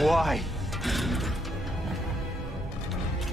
Why?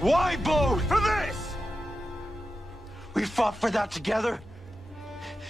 Why, Bode? For this! We fought for that together.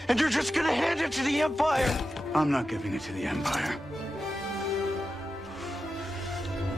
And you're just gonna hand it to the Empire! I'm not giving it to the Empire.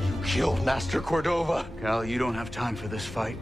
You killed Master Cordova. Cal, you don't have time for this fight.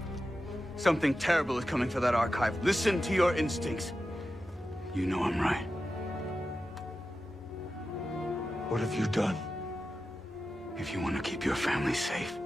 Something terrible is coming for that archive. Listen to your instincts. You know I'm right. What have you done? If you want to keep your family safe,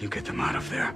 you get them out of there.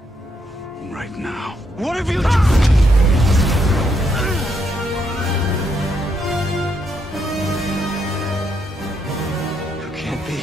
Right now. What have you done? You can't be.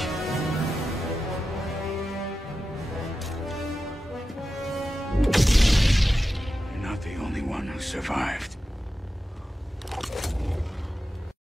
You're not the only one who survived.